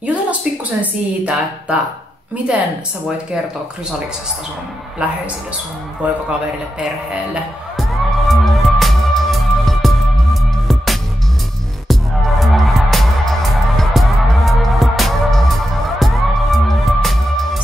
jutellaan pikkusen siitä, että miten sä voit kertoa Krysaliksesta sun läheisille, sun poikakaverille, perheelle.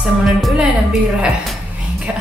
Semmoinen yleinen virhe, minkä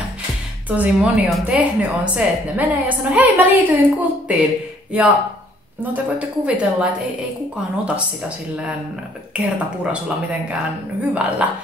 tosi moni on tehnyt, on se, että ne menee ja sanoo, hei mä liityin kulttiin. Ja No te voitte kuvitella, että ei, ei kukaan ota sitä silleen kertapurasulla mitenkään hyvällä.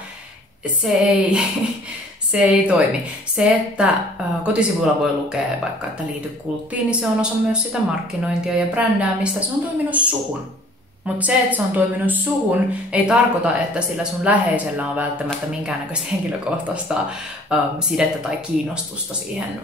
Se ei, se ei toimi. Se, että kotisivuilla voi lukea vaikka, että liity kulttiin, niin se on osa myös sitä markkinointia ja brändäämistä. Se on toiminut suhun. Mutta se, että se on toiminut suhun, ei tarkoita, että sillä sun läheisellä on välttämättä minkäännäköistä henkilökohtaista ähm, sidettä tai kiinnostusta siihen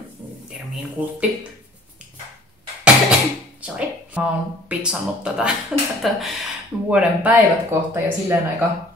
termiin kultti. Sorry. Mä oon pizzannut tätä, tätä vuoden päivät kohta ja silleen aika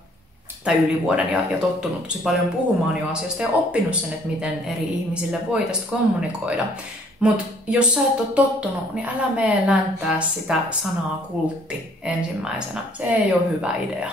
tai yli vuoden ja, ja tottunut tosi paljon puhumaan jo asiasta ja oppinut sen, että miten eri ihmisille voi tästä kommunikoida. Mutta jos sä et ole tottunut, niin älä mene läntää sitä sanaa kultti ensimmäisenä. Se ei ole hyvä idea.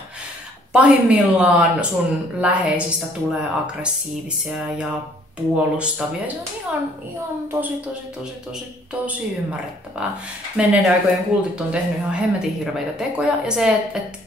Pahimmillaan sun läheisistä tulee aggressiivisia ja puolustavia. Se on ihan, ihan tosi, tosi, tosi, tosi, tosi ymmärrettävää. Menneiden aikojen kultit on tehnyt ihan hemmetin hirveitä tekoja ja se, että et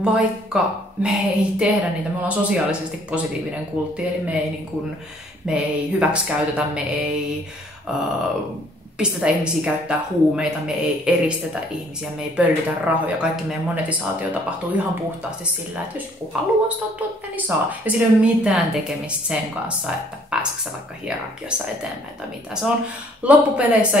vaikka me ei tehdä niitä, me ollaan sosiaalisesti positiivinen kultti, eli me ei, niin kun, me ei hyväksikäytetä, me ei uh, pistetä ihmisiä käyttää huumeita, me ei eristetä ihmisiä, me ei pöllitä rahoja, kaikki meidän monetisaatio tapahtuu ihan puhtaasti sillä, että jos joku haluaa ostaa tuotteen, niin saa. Ja sillä ei ole mitään tekemistä sen kanssa, että pääseekö vaikka hierarkiassa eteenpäin tai mitä. Se on loppupeleissä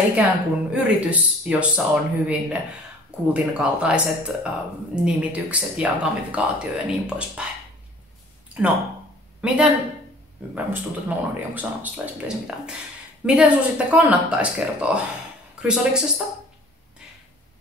ikään kuin yritys, jossa on hyvin kultin kaltaiset äh, nimitykset ja gamifikaatio ja niin poispäin. No, miten, musta tuntuu, että mä unohdin jonkun sanoa, ei se mitään. Miten sun sitten kannattaisi kertoa krysoliksesta?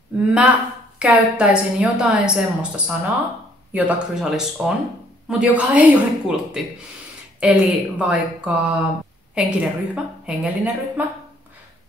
Mä käyttäisin jotain semmoista sanaa, jota krysolis on, mutta joka ei ole kultti. Eli vaikka henkinen ryhmä, hengellinen ryhmä,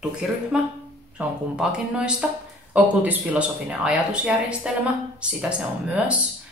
tukiryhmä, se on kumpaakin noista. Okkultisfilosofinen ajatusjärjestelmä, sitä se on myös.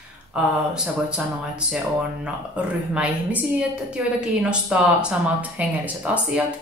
Sä voit sanoa, että se on ryhmä ihmisiä, joita kiinnostaa samat hengelliset asiat.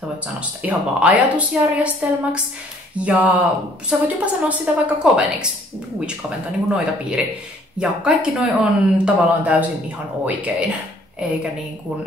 Sä voit sanoa sitä ihan vaan ajatusjärjestelmäksi. Ja sä voit jopa sanoa sitä vaikka koveniksi, witch coven tai niin noita piiri. Ja kaikki noi on tavallaan täysin ihan oikein. Eikä niin kuin,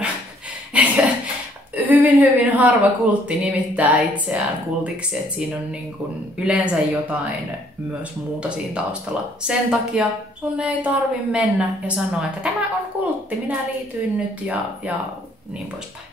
hyvin hyvin harva kultti nimittää itseään kultiksi, että siinä on niin kuin yleensä jotain myös muuta siinä taustalla. Sen takia sun ei tarvi mennä ja sanoa, että tämä on kultti, minä liityin nyt ja, ja niin poispäin.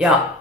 Ja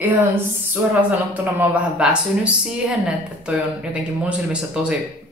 ihan suoraan sanottuna mä oon vähän väsynyt siihen, että toi on jotenkin mun silmissä tosi,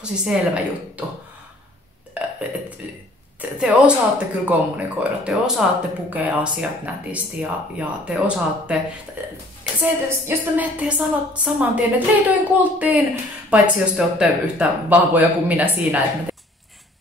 tosi selvä juttu. Et, te, te osaatte kyllä kommunikoida, te osaatte pukea asiat nätisti ja, ja te osaatte... Se, että jos te menette ja sanot saman tien, että liityin kulttiin, paitsi jos te olette yhtä vahvoja kuin minä siinä, että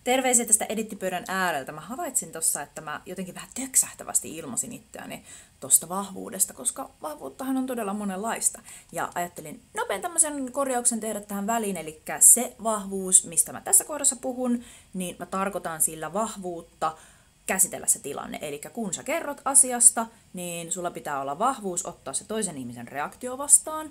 Terveisiä tästä edittipöydän ääreltä. Mä havaitsin tuossa, että mä jotenkin vähän töksähtävästi ilmasin itseäni tuosta vahvuudesta, koska vahvuuttahan on todella monenlaista. Ja ajattelin nopean tämmöisen korjauksen tehdä tähän väliin, eli se vahvuus, mistä mä tässä kohdassa puhun, niin mä tarkoitan sillä vahvuutta, käsitellä se tilanne. Eli kun sä kerrot asiasta, niin sulla pitää olla vahvuus ottaa se toisen ihmisen reaktio vastaan,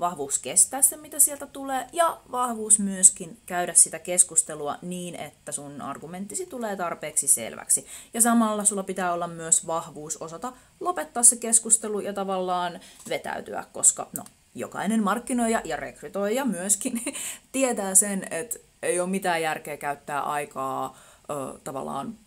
vahvuus kestää se, mitä sieltä tulee, ja vahvuus myöskin käydä sitä keskustelua niin, että sun argumenttisi tulee tarpeeksi selväksi. Ja samalla sulla pitää olla myös vahvuus osata lopettaa se keskustelu ja tavallaan vetäytyä, koska no, jokainen markkinoija ja rekrytoija myöskin tietää sen, että ei ole mitään järkeä käyttää aikaa ö, tavallaan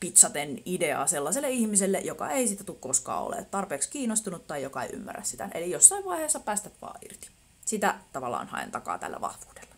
pitsaten ideaa sellaiselle ihmiselle, joka ei sitä tule koskaan ole tarpeeksi kiinnostunut tai joka ei ymmärrä sitä. Eli jossain vaiheessa päästät vaan irti. Sitä tavallaan haen takaa tällä vahvuudella.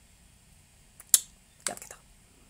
Jatketaan.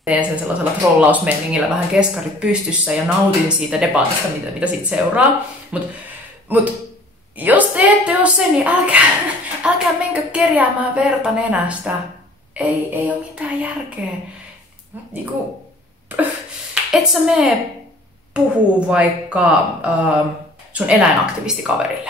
Teen sen sellaisella trollausmeiningillä vähän keskarit pystyssä ja nautin siitä debatista, mitä, mitä siitä seuraa. Mutta mut, jos te ette ole se, niin älkää, älkää menkö kerjäämään verta nenästä. Ei, ei ole mitään järkeä. Niinku, et sä mene puhuu vaikka äh, sun eläinaktivistikaverille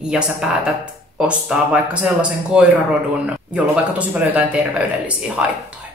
ja sä päätät ostaa vaikka sellaisen koirarodun, jolla on vaikka tosi paljon jotain terveydellisiä haittoja.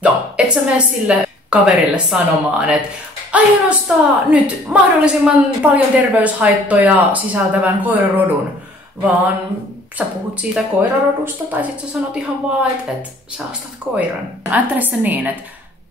No, et sä mene sille kaverille sanomaan, että aion ostaa nyt mahdollisimman paljon terveyshaittoja sisältävän koirarodun, vaan sä puhut siitä koirarodusta tai sitten sä sanot ihan vaan, että, että sä ostat koiran. Ajattele se niin, että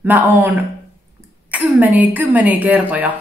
mä oon kymmeniä, kymmeniä kertoja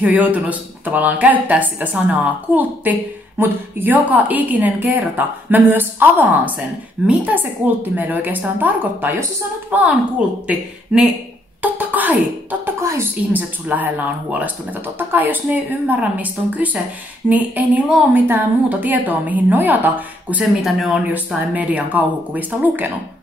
jo joutunut tavallaan käyttää sitä sanaa kultti, mutta joka ikinen kerta mä myös avaan sen, mitä se kultti meille oikeastaan tarkoittaa. Jos sä sanot vaan kultti, niin totta kai, totta kai jos ihmiset sun lähellä on huolestuneita, totta kai jos ne ei ymmärrä, mistä on kyse, niin ei niillä ole mitään muuta tietoa, mihin nojata, kuin se, mitä ne on jostain median kauhukuvista lukenut.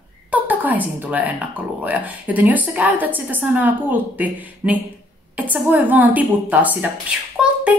Kai siinä tulee ennakkoluuloja. Joten jos sä käytät sitä sanaa kultti, niin et sä voi vaan tiputtaa sitä kultti.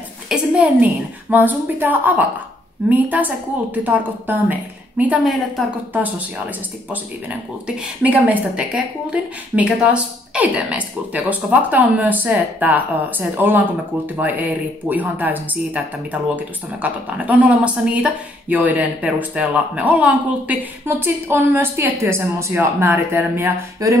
Ei se mene niin, vaan sun pitää avata, mitä se kultti tarkoittaa meille. Mitä meille tarkoittaa sosiaalisesti positiivinen kultti? Mikä meistä tekee kultin? Mikä taas ei tee meistä kulttia? Koska fakta on myös se, että se, että ollaanko me kultti vai ei, riippuu ihan täysin siitä, että mitä luokitusta me katsotaan. Että on olemassa niitä, joiden perusteella me ollaan kultti, mutta sitten on myös tiettyjä semmoisia määritelmiä, joiden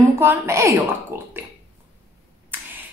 mukaan me ei olla kultti.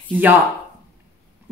Ja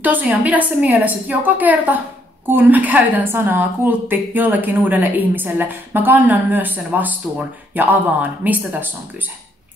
tosiaan pidä se mielessä, että joka kerta kun mä käytän sanaa kultti jollekin uudelle ihmiselle, mä kannan myös sen vastuun ja avaan, mistä tässä on kyse.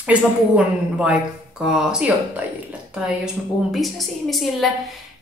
Jos mä puhun vaikka sijoittajille tai jos mä puhun bisnesihmisille,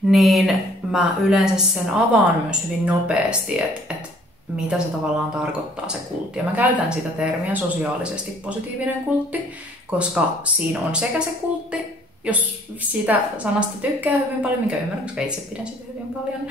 niin mä yleensä sen avaan myös hyvin nopeasti, että, että mitä se tavallaan tarkoittaa se kultti. Ja mä käytän sitä termiä sosiaalisesti positiivinen kultti, koska siinä on sekä se kultti, jos siitä sanasta tykkää hyvin paljon, minkä ymmärrän, koska itse pidän sitä hyvin paljon,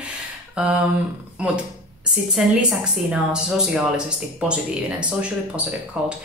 Um, Mutta sitten sen lisäksi siinä on se sosiaalisesti positiivinen, socially positive cult,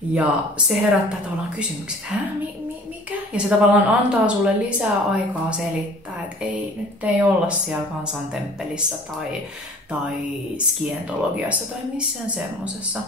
ja se herättää tavallaan kysymykset, hä, mi, mi, mikä? Ja se tavallaan antaa sulle lisää aikaa selittää, että ei, nyt ei olla siellä kansantemppelissä tai, tai skientologiassa tai missään semmosessa.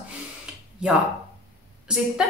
Ja sitten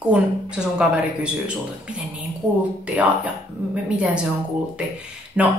kun se sun kaveri kysyy sulta, että miten niin kultti ja, m- miten se on kultti, no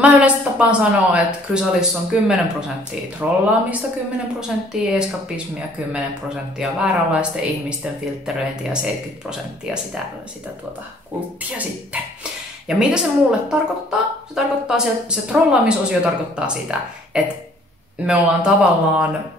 Mä yleensä tapaan sanoa, että Chrysalis on 10 prosenttia trollaamista, 10 prosenttia eskapismia, 10 prosenttia vääränlaisten ihmisten filtteröintiä ja 70 prosenttia sitä, sitä tuota kulttia sitten. Ja mitä se mulle tarkoittaa? Se tarkoittaa, se, se trollaamisosio tarkoittaa sitä, että me ollaan tavallaan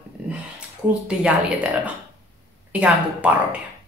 kulttijäljetelmä, ikään kuin parodia.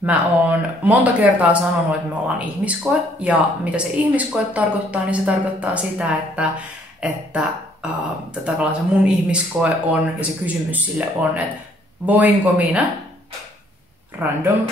Mä oon monta kertaa sanonut, että me ollaan ihmiskoe, ja mitä se ihmiskoe tarkoittaa, niin se tarkoittaa sitä, että, että äh, tavallaan se mun ihmiskoe on, ja se kysymys sille on, että voinko minä, random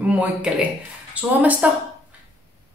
muikkeli Suomesta,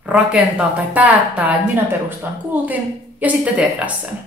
rakentaa tai päättää, että minä perustan kultin, ja sitten tehdä sen.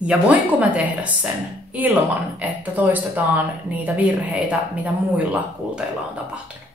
Ja voinko mä tehdä sen ilman, että toistetaan niitä virheitä, mitä muilla kulteilla on tapahtunut?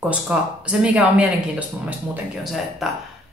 Koska se, mikä on mielenkiintoista mun mielestä muutenkin, on se, että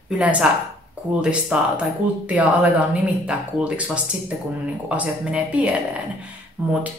yleensä kultista tai kulttia aletaan nimittää kultiksi vasta sitten, kun niin kuin asiat menee pieleen. Mutta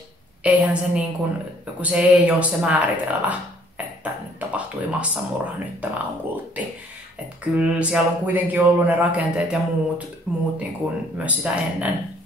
eihän se, niin kuin, kun se ei ole se määritelmä, että nyt tapahtui massamurha, nyt tämä on kultti että kyllä siellä on kuitenkin ollut ne rakenteet ja muut, muut niin kuin myös sitä ennen.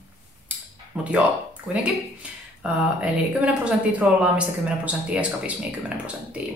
Mutta joo, kuitenkin. Uh, eli 10 prosenttia trollaamista, 10 prosenttia eskapismia, 10 prosenttia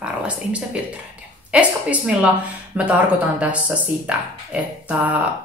vääränlaista ihmisten filtteröintiä. Eskapismilla mä tarkoitan tässä sitä, että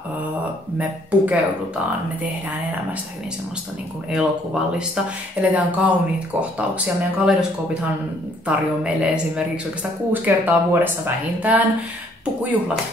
uh, me pukeudutaan, me tehdään elämästä hyvin semmoista niin kuin elokuvallista, eletään kauniit kohtauksia. Meidän kaleidoskoopithan tarjoaa meille esimerkiksi oikeastaan kuusi kertaa vuodessa vähintään pukujuhlat.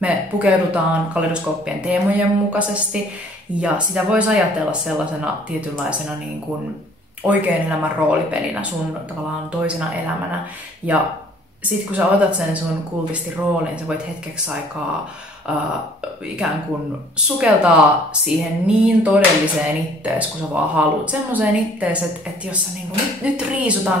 Me pukeudutaan kaleidoskooppien teemojen mukaisesti ja sitä voisi ajatella sellaisena tietynlaisena niin kuin oikean elämän roolipelinä, sun tavallaan toisena elämänä. Ja sitten kun sä otat sen sun kultisti rooliin, sä voit hetkeksi aikaa äh, ikään kuin sukeltaa siihen niin todelliseen ittees, kun sä vaan haluat. Semmoiseen ittees, että, että jos sä niin kuin, nyt, nyt riisutaan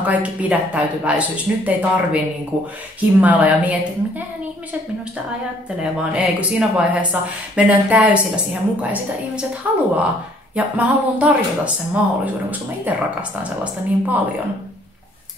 kaikki pidättäytyväisyys, nyt ei tarvi niin kuin, himmailla ja miettiä, mitä ihmiset minusta ajattelee, vaan ei, kun siinä vaiheessa mennään täysillä siihen mukaan ja sitä ihmiset haluaa. Ja mä haluan tarjota sen mahdollisuuden, koska mä itse rakastan sellaista niin paljon.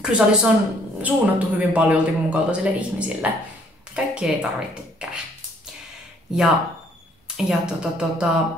Chrysalis on suunnattu hyvin paljon mun kaltaisille ihmisille. Kaikki ei tarvitse tykkää. Ja, ja tota, tota,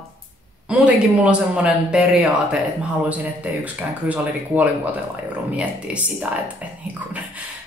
muutenkin mulla on semmoinen periaate, että mä haluaisin, ettei yksikään krysalidi kuolivuoteella joudu miettiä sitä, että, että, niin kun,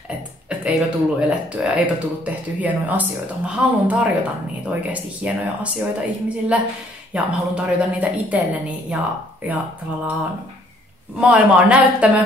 että, että eipä tullut elettyä ja eipä tullut tehty hienoja asioita. Mä haluan tarjota niitä oikeasti hienoja asioita ihmisille ja mä haluan tarjota niitä itselleni ja, ja tavallaan maailma on näyttämö,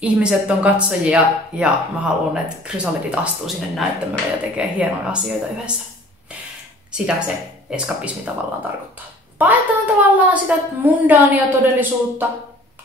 ihmiset on katsojia ja mä haluan, että krysalidit astuu sinne näyttämölle ja tekee hienoja asioita yhdessä. Sitä se eskapismi tavallaan tarkoittaa. Paetaan tavallaan sitä mundaania todellisuutta,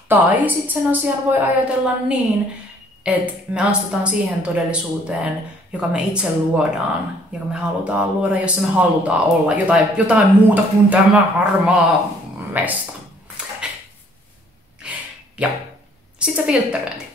tai sitten sen asian voi ajatella niin, että me astutaan siihen todellisuuteen, joka me itse luodaan, joka me halutaan luoda, jossa me halutaan olla jotain, jotain muuta kuin tämä harmaa mesta. Ja sitten se filtteröinti.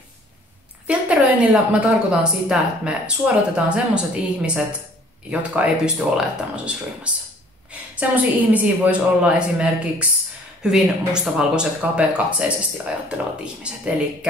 Filtteröinnillä mä tarkoitan sitä, että me suodatetaan semmoset ihmiset, jotka ei pysty olemaan tämmöisessä ryhmässä. Semmoisia ihmisiä voisi olla esimerkiksi hyvin mustavalkoiset, kapeakatseisesti ajattelevat ihmiset. Eli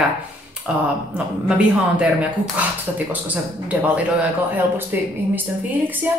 uh, no, mä vihaan termiä kukkahattati, koska se devalidoi aika helposti ihmisten fiiliksiä,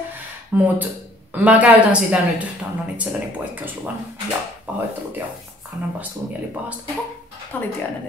mutta mä käytän sitä nyt, annan itselleni poikkeusluvan ja pahoittelut ja kannan vastuun mielipahasta. Oho, tää oli pienen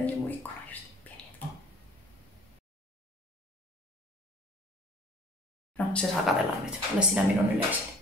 se saa katella nyt. Ole sinä minun yleisöni.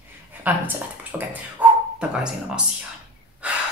Äh, nyt se lähti pois. Okei, okay. huh, takaisin asiaan.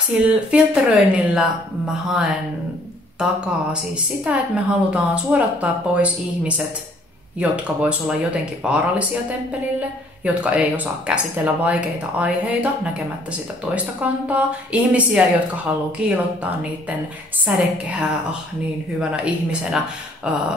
Sillä filteröinnillä mä haen takaa siis sitä, että me halutaan suodattaa pois ihmiset, jotka vois olla jotenkin vaarallisia temppelille, jotka ei osaa käsitellä vaikeita aiheita näkemättä sitä toista kantaa. Ihmisiä, jotka haluaa kiilottaa niiden sädekehää ah, niin hyvänä ihmisenä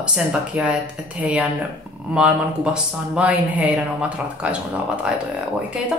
sen takia, että, että heidän maailmankuvassaan vain heidän omat ratkaisunsa ovat aitoja ja oikeita.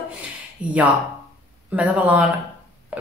Ja me tavallaan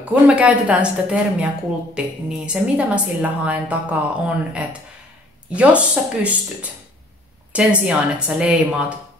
kun me käytetään sitä termiä kultti, niin se mitä mä sillä haen takaa on, että jos sä pystyt sen sijaan, että sä leimaat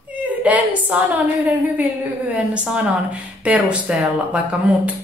yhden sanan, yhden hyvin lyhyen sanan perusteella vaikka mut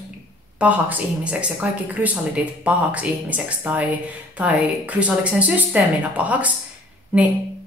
pahaksi ihmiseksi ja kaikki krysalidit pahaksi ihmiseksi tai, tai krysaliksen systeeminä pahaksi, niin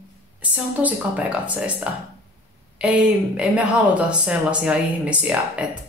se on tosi kapeakatseista. Ei, ei me haluta sellaisia ihmisiä, että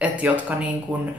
et, jotka niin kuin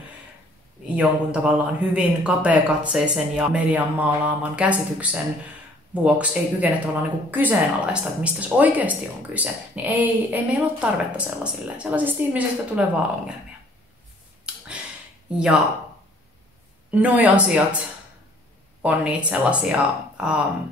jonkun tavallaan hyvin kapeakatseisen ja median maalaaman käsityksen vuoksi ei kykene tavallaan niin kyseenalaista, että mistä oikeasti on kyse, niin ei, ei meillä ole tarvetta sellaisille. Sellaisista ihmisistä tulee vaan ongelmia. Ja noi asiat on niitä sellaisia um,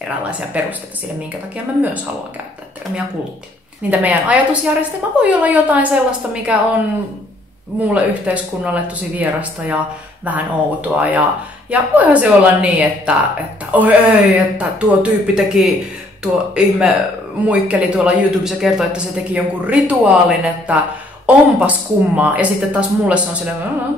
eräänlaisia perusteita sille, minkä takia mä myös haluan käyttää termiä kultti. Niitä meidän ajatusjärjestelmä voi olla jotain sellaista, mikä on muulle yhteiskunnalle tosi vierasta ja vähän outoa. Ja, ja voihan se olla niin, että, että oi ei, että tuo tyyppi teki, tuo ihme muikkeli tuolla YouTubessa kertoi, että se teki jonkun rituaalin, että onpas kummaa. Ja sitten taas mulle se on silleen, no,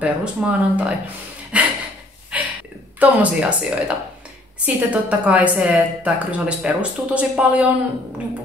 perusmaanantai. Tommosia asioita. Sitten totta kai se, että Chrysalis perustuu tosi paljon niin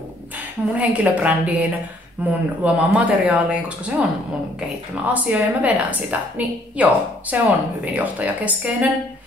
mun henkilöbrändiin, mun luomaan materiaaliin, koska se on mun kehittämä asia ja mä vedän sitä. Niin joo, se on hyvin johtajakeskeinen.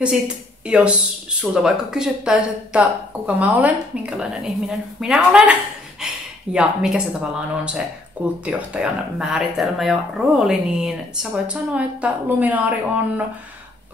Ja sit jos sulta vaikka kysyttäisiin, että kuka mä olen, minkälainen ihminen minä olen, ja mikä se tavallaan on se kulttijohtajan määritelmä ja rooli, niin sä voit sanoa, että Luminaari on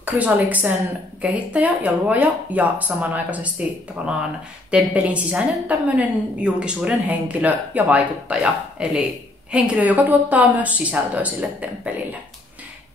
Krysaliksen kehittäjä ja luoja ja samanaikaisesti tavallaan temppelin sisäinen tämmöinen julkisuuden henkilö ja vaikuttaja. Eli henkilö, joka tuottaa myös sisältöä sille temppelille.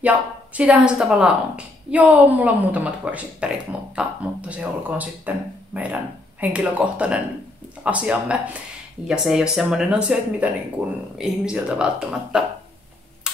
Ja sitähän se tavallaan onkin. Joo, mulla on muutamat worshipperit, mutta, mutta se olkoon sitten meidän henkilökohtainen asiamme. Ja se ei ole semmoinen asia, että mitä niin kuin ihmisiltä välttämättä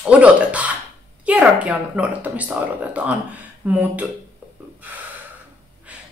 odotetaan. Hierarkian noudattamista odotetaan, mutta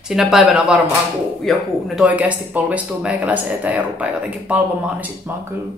siinä päivänä varmaan, kun joku nyt oikeasti polvistuu meikäläisen eteen ja rupeaa jotenkin palvomaan, niin sitten mä oon kyllä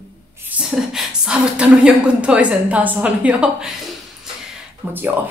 saavuttanut jonkun toisen tason jo. Mut joo.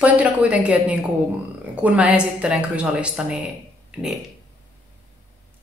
Pointtina kuitenkin, että niinku, kun mä esittelen Krysalista, niin, niin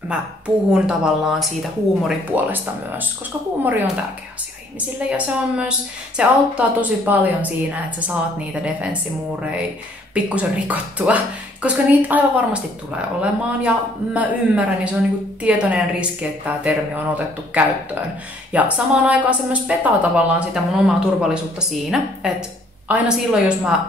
mä puhun tavallaan siitä huumoripuolesta myös, koska huumori on tärkeä asia ihmisille. Ja se on myös, se auttaa tosi paljon siinä, että sä saat niitä defenssimuureja pikkusen rikottua, koska niitä aivan varmasti tulee olemaan. Ja mä ymmärrän, ja se on niinku tietoinen riski, että tämä termi on otettu käyttöön. Ja samaan aikaan se myös petaa tavallaan sitä mun omaa turvallisuutta siinä, että aina silloin, jos mä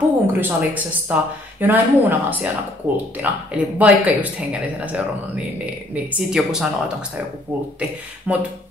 puhun krysaliksesta jonain muuna asiana kuin kulttina, eli vaikka just hengellisenä seurannut, niin, niin, niin sit joku sanoo, että onko tämä joku kultti. Mutta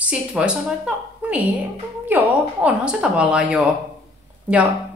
sit voi sanoa, että no niin, joo, onhan se tavallaan joo. Ja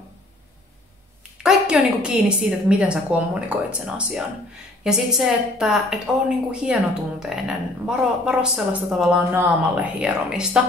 kaikki on niinku kiinni siitä, että miten sä kommunikoit sen asian. Ja sitten se, että et on niinku hienotunteinen, varo, varo sellaista tavallaan naamalle hieromista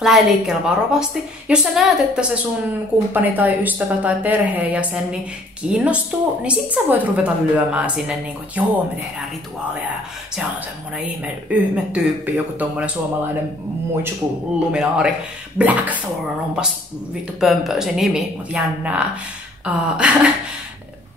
lähde liikkeelle varovasti. Jos sä näet, että se sun kumppani tai ystävä tai perheenjäsen niin kiinnostuu, niin sit sä voit ruveta lyömään sinne, niin kuin, että joo, me tehdään rituaaleja ja se on semmonen ihme, ihme tyyppi, joku tommonen suomalainen muitsuku luminaari. Blackthorn, onpas vittu pömpö se nimi, mutta jännää. Uh,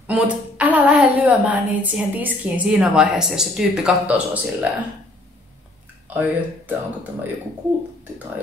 Mut älä lähde lyömään niitä siihen tiskiin siinä vaiheessa, jos se tyyppi katsoo sua silleen. Ai että, onko tämä joku kultti tai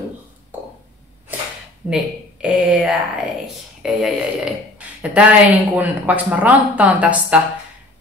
niin ei, ei, ei, ei, ei. Ja tää ei niin kun, vaikka mä ranttaan tästä,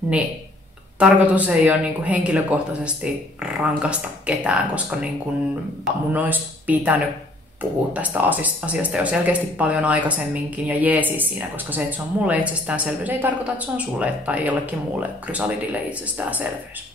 niin tarkoitus ei ole niin kuin henkilökohtaisesti rankasta ketään, koska niin kuin mun olisi pitänyt puhua tästä asiasta jo selkeästi paljon aikaisemminkin ja jeesi siinä, koska se, että se on mulle itsestäänselvyys, ei tarkoita, että se on sulle tai jollekin muulle krysalidille itsestäänselvyys.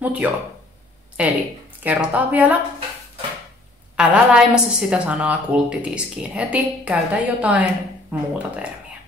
Mut joo, eli kerrotaan vielä. Älä läimässä sitä sanaa kulttitiskiin heti, käytä jotain muuta termiä.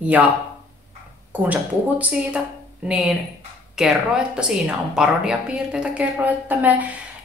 Ja kun sä puhut siitä, niin kerro, että siinä on parodiapiirteitä, kerro, että me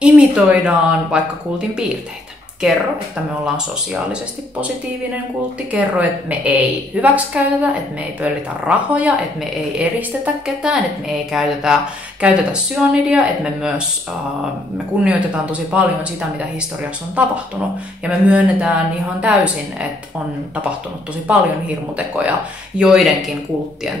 imitoidaan vaikka kultin piirteitä. Kerro, että me ollaan sosiaalisesti positiivinen kultti. Kerro, että me ei hyväksikäytetä, että me ei pöllitä rahoja, että me ei eristetä ketään, että me ei käytetä, käytetä syanidia, että me myös uh, me kunnioitetaan tosi paljon sitä, mitä historiassa on tapahtunut. Ja me myönnetään ihan täysin, että on tapahtunut tosi paljon hirmutekoja joidenkin kulttien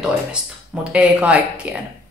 toimesta, mutta ei kaikkien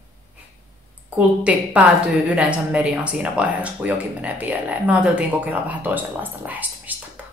kultti päätyy yleensä mediaan siinä vaiheessa, kun jokin menee pieleen. Me ajateltiin kokeilla vähän toisenlaista lähestymistapaa.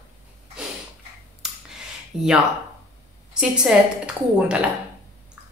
Ja sitten se, että et kuuntele.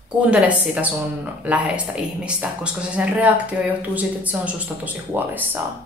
Kuuntele sitä sun läheistä ihmistä, koska se sen reaktio johtuu siitä, että se on susta tosi huolissaan.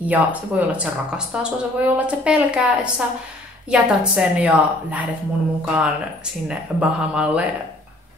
Ja se voi olla, että se rakastaa sua, se voi olla, että se pelkää, että sä jätät sen ja lähdet mun mukaan sinne Bahamalle.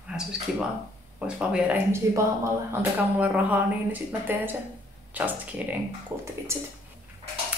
Vähän se olisi kiva vois vaan viedä ihmisiä Bahamalle, antakaa mulle rahaa niin, niin sit mä teen sen. Just kidding, kulttivitsit.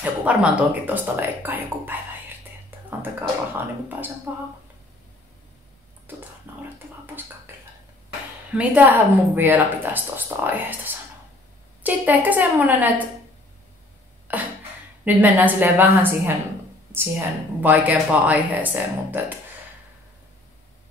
Joku varmaan tuonkin tosta leikkaa joku päivä irti, että antakaa rahaa, niin mä pääsen Bahamalle. Tota, naurettavaa paskaa kyllä. Mitähän mun vielä pitäisi tosta aiheesta sanoa? Sitten ehkä semmonen, että nyt mennään silleen vähän siihen, siihen vaikeampaan aiheeseen, mutta että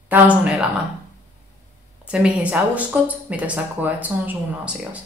tää on sun elämä se, mihin sä uskot, mitä sä koet, se on sun asias.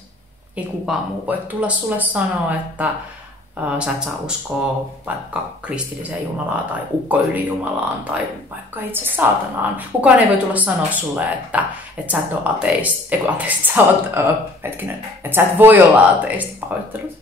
Ei kukaan muu voi tulla sulle sanoa, että uh, sä et saa uskoa vaikka kristilliseen Jumalaan tai ukko Jumalaan tai vaikka itse saatanaan. Kukaan ei voi tulla sanoa sulle, että, että sä et ole ateisti, ei ateisti, sä oot, uh, hetkinen, että sä et voi olla ateisti, pahoittelut.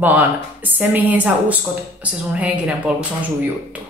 Vaan se, mihin sä uskot, se sun henkinen polku, se on sun juttu.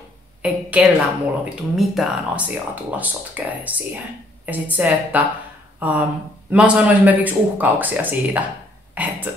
Ei kellään mulla vittu mitään asiaa tulla sotkeen siihen. Ja sitten se, että um, mä oon saanut esimerkiksi uhkauksia siitä, että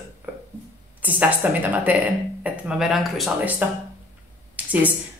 siis tästä mitä mä teen, että mä vedän krysalista. Siis,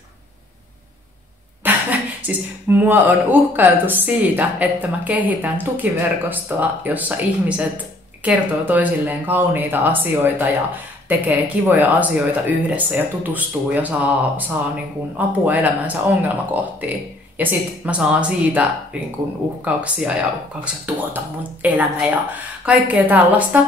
siis mua on uhkailtu siitä, että mä kehitän tukiverkostoa, jossa ihmiset kertoo toisilleen kauniita asioita ja tekee kivoja asioita yhdessä ja tutustuu ja saa, saa niin kuin apua elämänsä ongelmakohtiin. Ja sitten mä saan siitä niin kun, uhkauksia ja uhkauksia tuolta mun elämä ja kaikkea tällaista.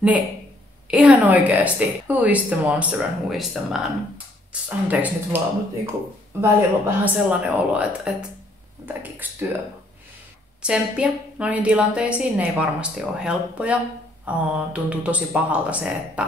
Niin ihan oikeasti, who is the monster and who is the man? Anteeksi nyt vaan, mutta niin kun, välillä on vähän sellainen olo, että, että tekiekö työ? Tsemppiä noihin tilanteisiin, ne ei varmasti ole helppoja. Tuntuu tosi pahalta se, että,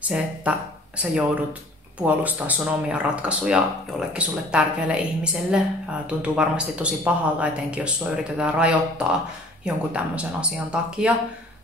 se, että sä joudut puolustaa sun omia ratkaisuja jollekin sulle tärkeälle ihmiselle. Tuntuu varmasti tosi pahalta, etenkin jos sua yritetään rajoittaa jonkun tämmöisen asian takia.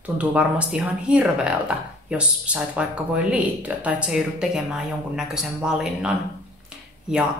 Tuntuu varmasti ihan hirveältä, jos sä et vaikka voi liittyä tai että sä joudut tekemään jonkun näköisen valinnan. Ja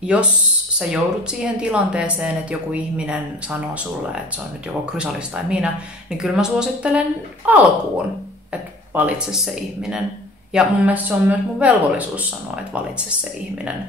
jos sä joudut siihen tilanteeseen, että joku ihminen sanoo sulle, että se on nyt joko Krysalis tai minä, niin kyllä mä suosittelen alkuun, että valitse se ihminen. Ja mun mielestä se on myös mun velvollisuus sanoa, että valitse se ihminen.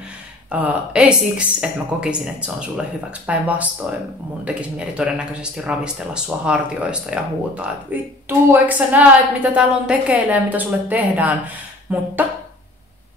Uh, ei siksi, että mä kokisin, että se on sulle hyväksi. Päinvastoin mun tekisi mieli todennäköisesti ravistella sua hartioista ja huutaa, että vittu, eikö sä näe, mitä täällä on tekeillä ja mitä sulle tehdään. Mutta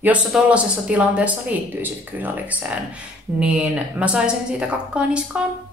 jos sä tollasessa tilanteessa liittyisit krysalikseen, niin mä saisin siitä kakkaa niskaan.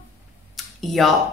Ja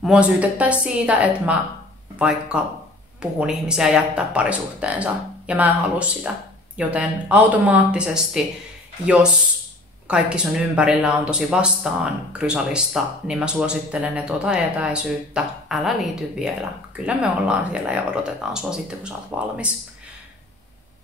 mua syytettäisiin siitä, että mä vaikka puhun ihmisiä jättää parisuhteensa, ja mä en halua sitä. Joten automaattisesti, jos kaikki sun ympärillä on tosi vastaan krysalista, niin mä suosittelen, että ota etäisyyttä, älä liity vielä. Kyllä me ollaan siellä ja odotetaan sua sitten, kun sä oot valmis.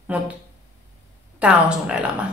Mutta Tämä on sun elämä.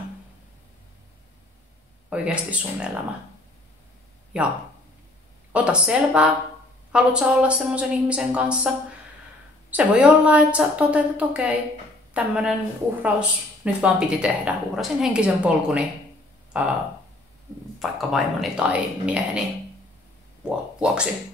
Oikeasti sun elämä. Ja ota selvää, haluatko olla semmoisen ihmisen kanssa. Se voi olla, että sä toteat, että okei, tämmöinen uhraus nyt vaan piti tehdä. Uhrasin henkisen polkuni ää, vaikka vaimoni tai mieheni vuoksi.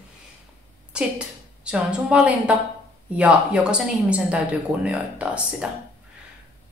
Sitten se on sun valinta ja jokaisen ihmisen täytyy kunnioittaa sitä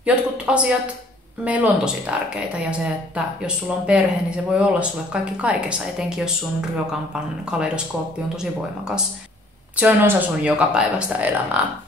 jotkut asiat meillä on tosi tärkeitä ja se, että jos sulla on perhe, niin se voi olla sulle kaikki kaikessa, etenkin jos sun ryokampan kaleidoskooppi on tosi voimakas. Se on osa sun jokapäiväistä elämää.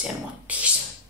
Tsemmottis.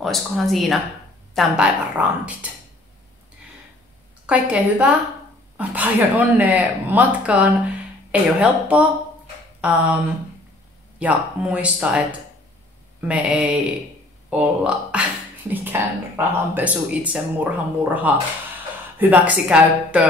Oiskohan siinä tämän päivän rantit. Kaikkea hyvää, paljon onnea matkaan. Ei ole helppoa. Um, ja muista, että me ei olla mikään rahanpesu, itsemurha, murha, hyväksikäyttö,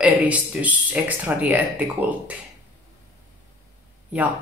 eristys, ekstradieettikultti. Ja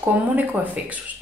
kommunikoi fiksusti.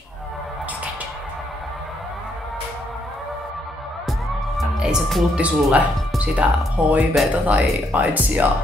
Ei se kultti sulle sitä HIVtä tai AIDSia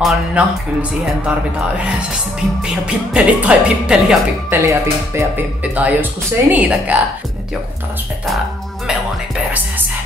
anna. Kyllä siihen tarvitaan yleensä se pimppi ja pippeli tai pippeli ja pippeli ja pimppi ja pimppi tai joskus ei niitäkään. Nyt joku taas vetää meloni perseeseen.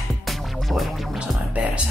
Voi, mä sanoin perse.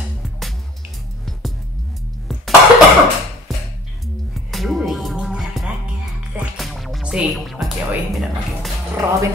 Siinä, mäkin on ihminen, mäkin raavin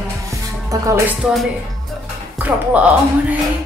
takalistua, niin krapula aamuinen ei